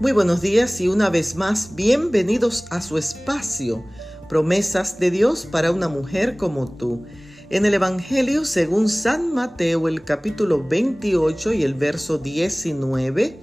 Muy buenos días y una vez más bienvenidos a su espacio, promesas de Dios para una mujer como tú. En el Evangelio según San Mateo el capítulo 28 y el verso 19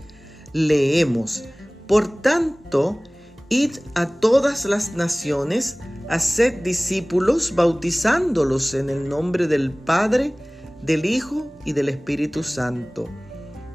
leemos, Por tanto, id a todas las naciones, haced discípulos, bautizándolos en el nombre del Padre, del Hijo y del Espíritu Santo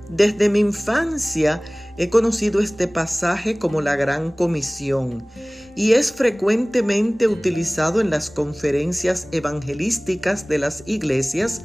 desde mi infancia he conocido este pasaje como la Gran Comisión y es frecuentemente utilizado en las conferencias evangelísticas de las iglesias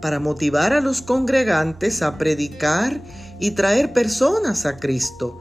para motivar a los congregantes a predicar y traer personas a Cristo.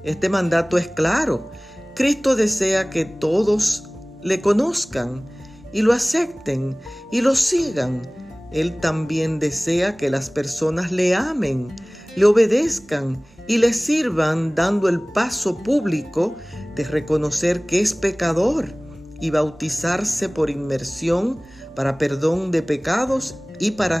Este mandato es claro. Cristo desea que todos le conozcan y lo acepten y lo sigan él también desea que las personas le amen, le obedezcan y le sirvan dando el paso público de reconocer que es pecador y bautizarse por inmersión para perdón de pecados y para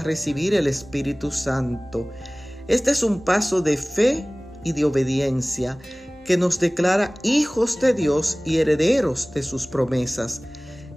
recibir el Espíritu Santo. Este es un paso de fe y de obediencia que nos declara hijos de Dios y herederos de sus promesas.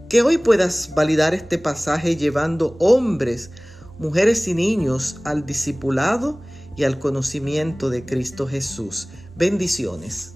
Que hoy puedas validar este pasaje llevando hombres, mujeres y niños al discipulado y al conocimiento de Cristo Jesús. Bendiciones.